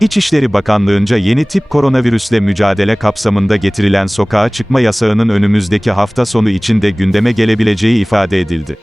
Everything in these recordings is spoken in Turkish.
İçişleri Bakanlığı'nca yeni tip koronavirüsle mücadele kapsamında getirilen sokağa çıkma yasağının önümüzdeki hafta sonu içinde gündeme gelebileceği ifade edildi.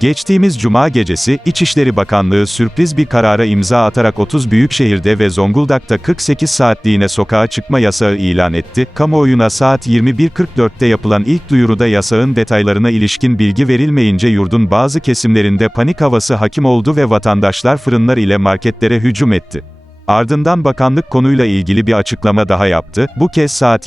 Geçtiğimiz cuma gecesi, İçişleri Bakanlığı sürpriz bir karara imza atarak 30 büyük şehirde ve Zonguldak'ta 48 saatliğine sokağa çıkma yasağı ilan etti. Kamuoyuna saat 21.44'te yapılan ilk duyuruda yasağın detaylarına ilişkin bilgi verilmeyince yurdun bazı kesimlerinde panik havası hakim oldu ve vatandaşlar fırınlar ile marketlere hücum etti. Ardından bakanlık konuyla ilgili bir açıklama daha yaptı. Bu kez saat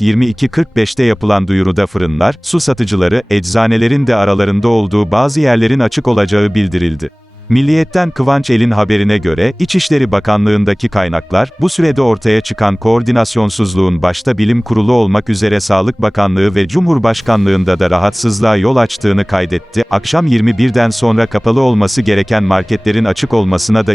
22.45'te yapılan duyuruda fırınlar, su satıcıları, eczanelerin de aralarında olduğu bazı yerlerin açık olacağı bildirildi. Milliyet'ten Kıvanç El'in haberine göre, İçişleri Bakanlığındaki kaynaklar, bu sürede ortaya çıkan koordinasyonsuzluğun başta Bilim Kurulu olmak üzere Sağlık Bakanlığı ve Cumhurbaşkanlığında da rahatsızlığa yol açtığını kaydetti. Akşam 21'den sonra kapalı olması gereken marketlerin açık olmasına da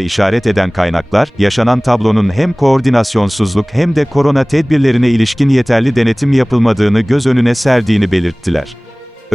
işaret eden kaynaklar, yaşanan tablonun hem koordinasyonsuzluk hem de korona tedbirlerine ilişkin yeterli denetim yapılmadığını göz önüne serdiğini belirttiler.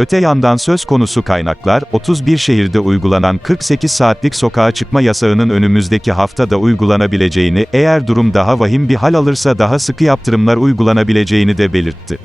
Öte yandan söz konusu kaynaklar, 31 şehirde uygulanan 48 saatlik sokağa çıkma yasağının önümüzdeki haftada uygulanabileceğini, eğer durum daha vahim bir hal alırsa daha sıkı yaptırımlar uygulanabileceğini de belirtti.